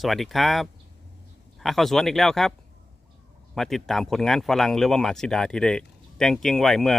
สวัสดีครับ หาข้าวสวนอีกแล้วครับ มาติดตามผลงานฝรั่งหรือว่าหมากซิดาที่ได้แต่งกิ่งไว้เมื่อ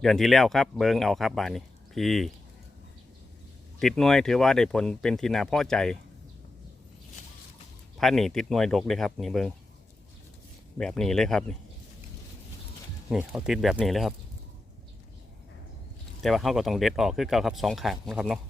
เดือนที่แล้วครับ เบิงเอาครับบานนี้พี่ ติดหน่วยถือว่าได้ผลเป็นทีนาพ่อใจพันนี่ติดหน่วยดกเลยครับ นี่เบิงแบบนี้เลยครับนี่นี่เขาติดแบบนี้เลยครับ แต่ว่าเขาก็ต้องเด็ดออกคือเก่าครับสองขางนะครับเนาะ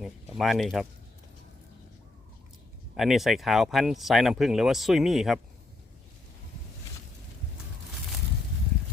นี่ประมาณนี้ครับ อันนี้ใส่ขาวพันสายน้ำผึ้งหรือว่าซุยมี่ครับ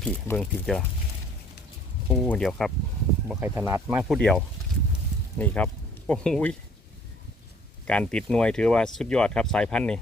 พี่เบิ้งพี่เจอโอ้เดี๋ยวครับบ่ใครถนัดมากผู้เดียว นี่ครับ โอ้ยการติดหน่วยถือว่าสุดยอดครับสายพันธุ์นี่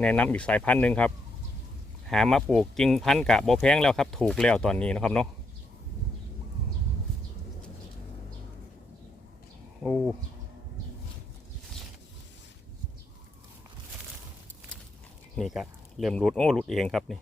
แนะนำอีกสายพันธุ์หนึ่งครับ หามาปลูกกิ่งพันธุ์กะบ่แพงแล้วครับ ถูกแล้วตอนนี้นะครับเนาะ โอ้นี่ก็เริ่มรุดโอ้รุดเองครับนี่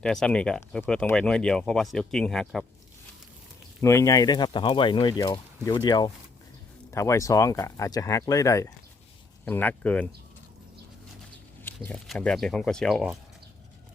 แต่ซ้ำนี่ก็เพื่อๆต้องไว้หน่วยเดียวเพราะว่าเสียวกิ่งหักครับหน่วยใหญ่ด้วยครับแต่เขาไว้หน่วยเดียวเดียวเดียวถ้าไว้สองก็อาจจะหักเลยได้น้ำหนักเกินนี่ครับทำแบบนี้ผมก็เสียวออก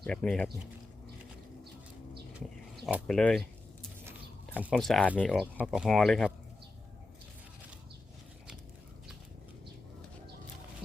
แบบนี้ครับนี่ออกไปเลยทำความสะอาดนี่ออกเขาก็ห่อเลยครับ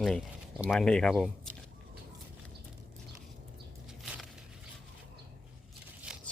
นี่ประมาณนี้ครับผม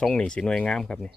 ทรงนี่สีนวยงามครับนี่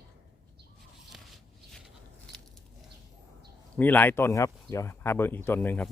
มีหลายต้นครับ เดี๋ยวพาเบิ่งอีกต้นหนึ่งครับ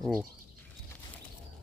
โอ้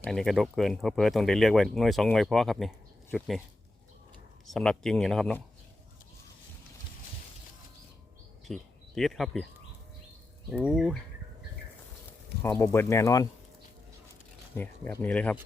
อันนี้กระดกเกินเพอเพอต้องได้เรียกไว้หน่วยสองหน่วยพอครับนี่ จุดนี้สำหรับกิ่งอยู่นะครับเนาะพี่ตีดครับพี่ อู้หอมบเบิดแน่นอนนี่แบบนี้เลยครับ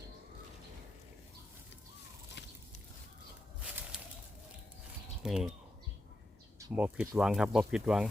นี่บอผิดหวังครับบอผิดหวัง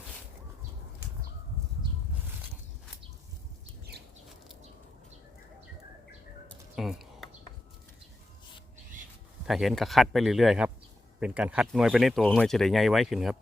ถ้าเห็นก็คัดไปเรื่อยๆครับ เป็นการคัดหน่วยไปในตัวหน่วยจะได้ใหญ่ไว้ขึ้นครับ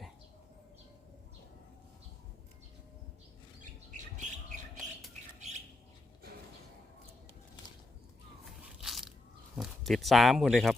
ติดสามคนเลยครับ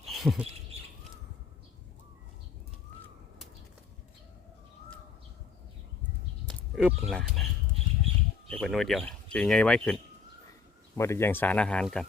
อึบนะเดี๋ยวไปหน่วยเดียวจะยังไงไว้ขึ้นบริยังสารอาหารกัน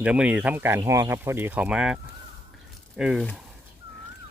เดี๋ยวมือนี้ทำการห่อครับ พอดีเขามาเออ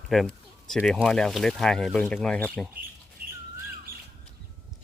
เริ่ม สิได้ฮอดแล้วก็เลยถ่ายให้เบิ่งจักหน่อยครับนี่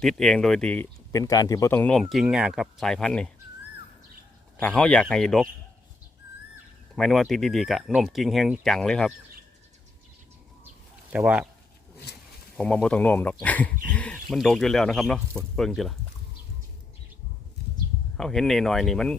ติดเองโดยดีเป็นการที่บ่ต้องโน้มกิ่งง่ากครับสายพันธุ์นี่ถ้าเฮาอยากให้ดกหมายถึงว่าติดดีๆกะโน้มกิ่งแห้งจังเลยครับ แต่ว่าผมมาบ่ต้องโน้มดอก มันดกอยู่แล้วนะครับเนาะเบิ่งจิล่ะเฮาเห็นนหน่อยๆนี่มัน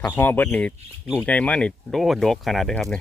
ถ้าฮอเบิดนี่ลูกใหญ่มากนี่โดดกขนาดเลยครับนี่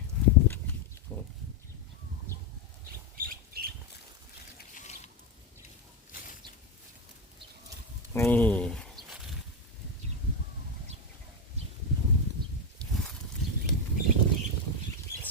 นี่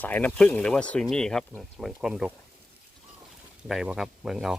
สายน้ำผึ้งหรือว่าซุยมี่ครับเบิ่งความดก ได้บ่ครับ เบิ่งเอา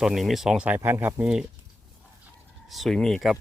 ต้นนี้มีสองสายพันธุ์ครับ มีสุยมีกับ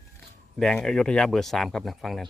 แดงอยุธยาเบอร์สามครับนะฟังนั้น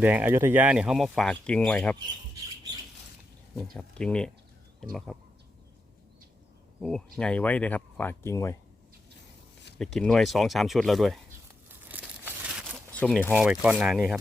แดงอยุธยาเนี่ยเขามาฝากกิ่งไว้ครับนี่ครับกิ่งนี่เห็นไหมครับโอ้ใหญ่ไว้เลยครับ ฝากกิ่งไว้ไปกินหน่วยสองสามชุดแล้วด้วยส้มนี่ห่อไว้ก้อนหนานี่ครับ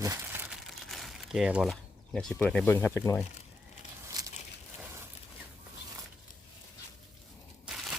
แกบอละเดี๋ยวสิเปิดในเบิ้งครับจักหน่อย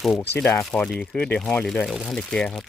ลูกซิดาคอดีคือเดี๋ยวห่อเรื่อยๆโอ้ท่านเด็กแก่ครับ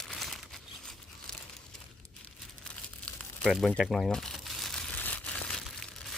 เปิดเบิ่งจากหน่อยเนาะ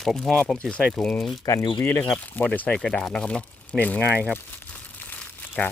ผมห่อผมสิใส่ถุงกัน UV เลยครับบ่ได้ใส่กระดาษนะครับเนาะเน้นง่ายครับกะ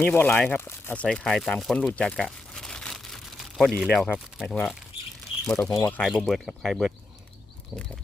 มีบ่หลายครับ อาศัยขายตามคนรู้จักกะพอดีแล้วครับหมายถึงว่าบ่ต้องห่วงว่าขายบ่เบิดครับขายเบิดนี่ครับ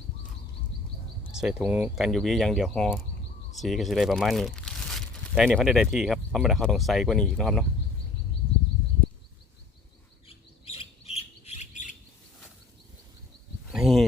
ใส่ถุงกัน UV อย่างเดียวห่อสีก็สิได้ประมาณนี้ แต่อันนี่พันได้ได้ที่ครับธรรมดาเขาต้องใส่กว่านี้อีกนะครับเนาะนี่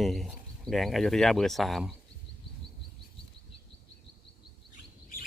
แดงอยุธยาเบอร์สาม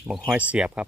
บงห้อยเสียบครับ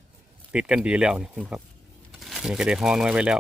ติดกันดีแล้วนี่นครับ นี่ก็ได้ห้อนไว้ไปแล้ว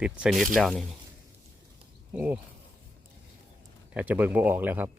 ติดสนิทแล้วนี่โอ้แทบจะเบิ่งบ่ออกแล้วครับ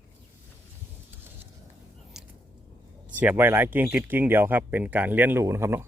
เสียบไว้หลายกิ่งติดกิ่งเดียวครับ เป็นการเลี้ยนรูนะครับเนาะ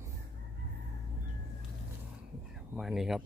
มานี่ครับ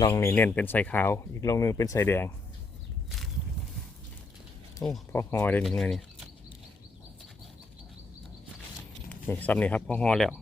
ลองนี่เน้นเป็นใส่ขาว อีกลองหนึงเป็นใส่แดงโอ้พ่อฮอได้หนึ่งเลยนี่นี่ซ้ำนี่ครับพ่อฮอแล้ว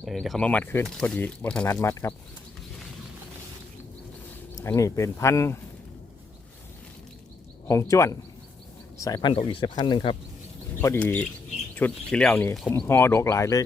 เดี๋ยวเขามามัดขึ้นพอดีบถนัดมัดครับ อันนี้เป็นพันธุ์หงจ้วน สายพันธุ์ดอกอีกสายพันธุ์หนึ่งครับ พอดีชุดที่แล้วนี่ผมห่อดอกหลายเลย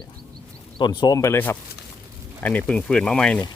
ต้นโซมไปเลยครับ อันนี้พึ่งฝืนมาใหม่นี่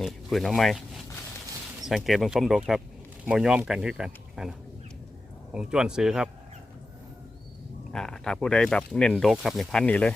นี่ฝืนมาใหม่สังเกตเบางส้มดอกครับมอย่อมกันคือกันอันนะของจวนซื้อครับอ่าถ้าผู้ใดแบบเน้นดอกครับในพันนี้เลย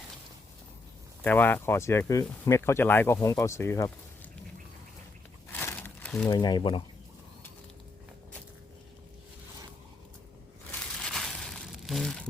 แต่ว่าขอเสียคือเม็ดเขาจะลายก็หงเปาซื้อครับเงยไงบ่เนาะ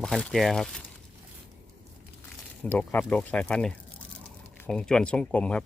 บคันแกครับ ดกครับ ดกสายพันธุ์นี่ของจวนทรงกลมครับ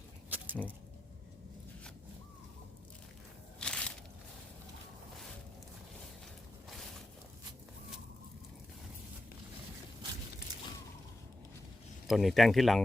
ต้นนี้แต่งที่หลัง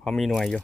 เขามีหน่วยอยู่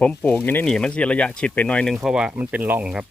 ผมปลูกอยู่ในนี่มันเสียระยะชิดไปหน่อยนึงเพราะว่ามันเป็นร่องครับ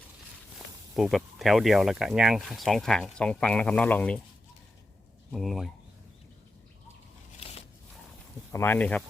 ปลูกแบบแถวเดียวแล้วก็ย่างสองขางสองฝั่งนะครับนอกร่องนี้มึงหน่วย ประมาณนี้ครับ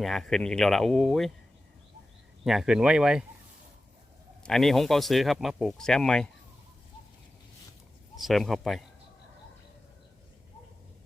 หญ้าขึ้นอีกแล้วละโอ้ยหญ้าขึ้นไว้ไวๆอันนี้หงเปาซื้อครับมาปลูกแซมใหม่เสริมเข้าไป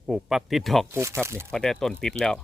ปลูกปั๊บติดดอกปุ๊บครับนี่พอได้ต้นติดแล้ว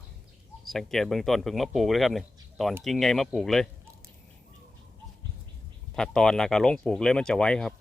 สังเกตเบื้องต้นเพิ่งมาปลูกเลยครับนี่ตอนกิ่งไงมาปลูกเลย ถ้าตอนแล้วก็ลงปลูกเลยมันจะไว้ครับ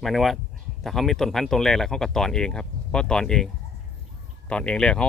หมายถึงว่าถ้าเขามีต้นพันธุ์ต้นแรกแล้วเขาก็ตอนเองครับเพราะตอนเอง ตอนเองแรกเขา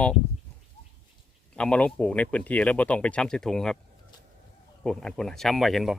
เอามาลงปลูกในพื้นที่แล้วบ่ต้องไปช้ำใส่ถุงครับปุ่นอันปุ่นอะช้ำไว้เห็นบ่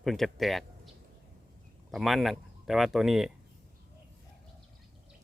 เพิ่งจะแตก ประมาณนั้นแต่ว่าตัวนี้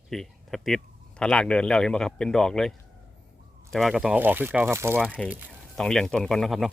พี่ถ้าติด ถ้าลากเดินแล้วเห็นไหมครับเป็นดอกเลย แต่ว่าก็ต้องเอาออกคือเก่าครับ เพราะว่าให้ต้องเลี้ยงต้นก่อนนะครับเนาะ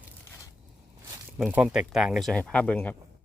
เบิ่งความแตกต่างในส่วนให้ภาพเบิ่งครับ